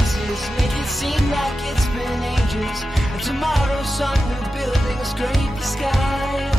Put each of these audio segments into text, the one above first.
places make it seem like it's been ages. And tomorrow's sun, new buildings scrape the sky.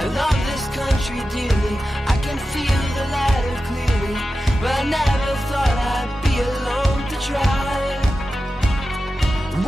I love this country dearly, I can feel the ladder clearly, but I never thought I'd be alone to try.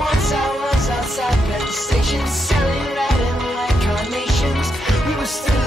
Once I was outside the station selling red and white carnations. We were still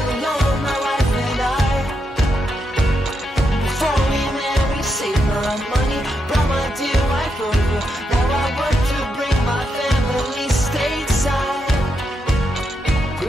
money, brought my dear wife over. Now I work to bring my family stateside.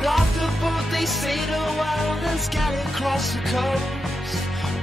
Off the boat they stayed a while, then scattered across the coast.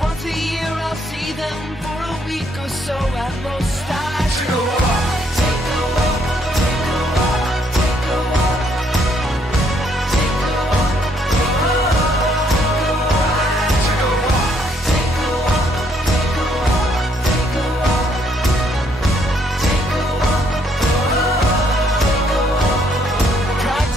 Once a year I'll see them for a week or so at most.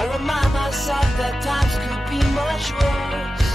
I remind myself that times could be much worse.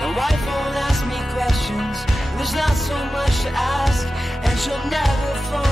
My wife won't ask me questions, there's not so much to ask, and she'll never flaunt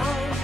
gone.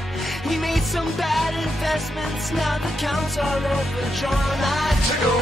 He made some bad investments, now the accounts are overdrawn. I took a.